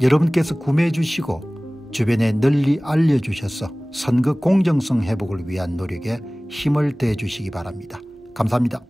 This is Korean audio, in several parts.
여러분께서 구매해 주시고 주변에 널리 알려주셔서 선거 공정성 회복을 위한 노력에 힘을 더해 주시기 바랍니다. 감사합니다.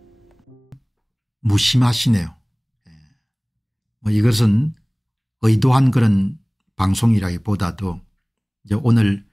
무심하시네요. 예. 뭐 이것은 의도한 그런 방송이라기보다도 오늘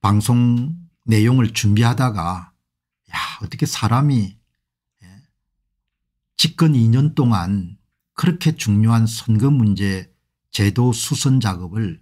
방송 내용을 준비하다가 야 어떻게 사람이 예, 집권 2년 동안 그렇게 중요한 선거 문제 제도 수선 작업을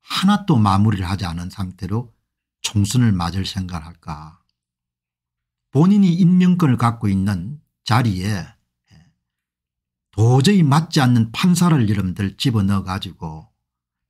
하나도 마무리를 하지 않은 상태로 총선을 맞을 생각을 할까. 본인이 임명권을 갖고 있는 자리에 예, 도저히 맞지 않는 판사를 여러분들 집어넣어 가지고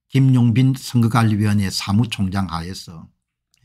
김용빈 선거관리위원회 사무총장 하에서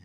예,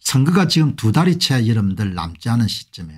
선거가 지금 두 달이 채 여러분들 남지 않은 시점에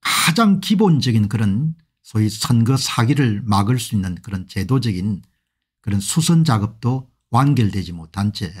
가장 기본적인 그런 소위 선거 사기를 막을 수 있는 그런 제도적인 그런 수선 작업도 완결되지 못한 채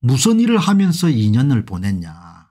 무슨 일을 하면서 2년을 보냈냐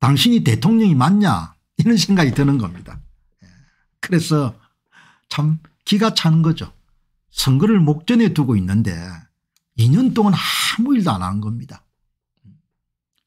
당신이 대통령이 맞냐 이런 생각이 드는 겁니다. 예. 그래서 참 기가 차는 거죠. 선거를 목전에 두고 있는데 2년 동안 아무 일도 안 한 겁니다.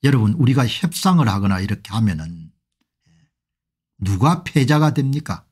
여러분 우리가 협상을 하거나 이렇게 하면 은 누가 패자가 됩니까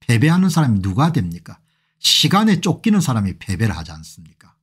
패배하는 사람이 누가 됩니까? 시간에 쫓기는 사람이 패배를 하지 않습니까?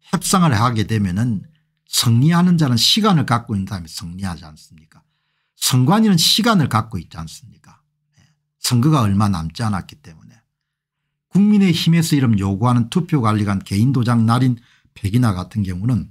협상을 하게 되면 은 승리하는 자는 시간을 갖고 있는 사람이 승리하지 않습니까? 선관위는 시간을 갖고 있지 않습니까? 선거가 얼마 남지 않았기 때문에. 국민의힘에서 이름 요구하는 투표관리관 개인도장 날인 폐기나 같은 경우는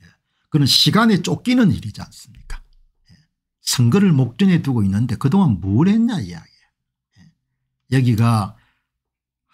예, 그런 시간에 쫓기는 일이지 않습니까? 예, 선거를 목전에 두고 있는데 그동안 뭘 했냐 이야기예요. 예, 여기가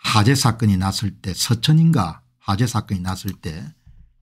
화재 사건이 났을 때 서천인가 화재 사건이 났을 때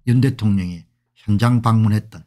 윤 대통령이 현장 방문했던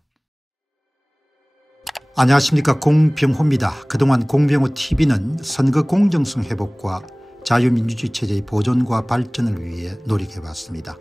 안녕하십니까 공병호입니다. 그동안 공병호 tv는 선거 공정성 회복과 자유민주주의 체제의 보존과 발전을 위해 노력해왔습니다.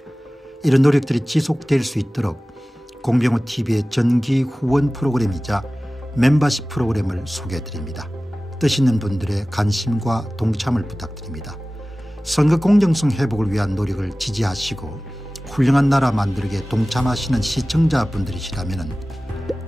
이런 노력들이 지속될 수 있도록 공병호TV의 전기 후원 프로그램이자 멤버십 프로그램을 소개해드립니다. 뜻 있는 분들의 관심과 동참을 부탁드립니다. 선거 공정성 회복을 위한 노력을 지지하시고 훌륭한 나라 만들기에 동참하시는 시청자분들이시라면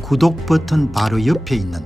구독 버튼 바로 옆에 있는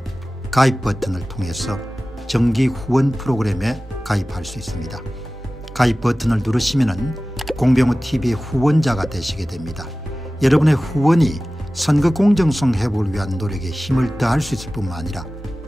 가입 버튼을 통해서 정기 후원 프로그램에 가입할 수 있습니다. 가입 버튼을 누르시면 공병호TV의 후원자가 되시게 됩니다. 여러분의 후원이 선거 공정성 회복을 위한 노력에 힘을 더할 수 있을 뿐만 아니라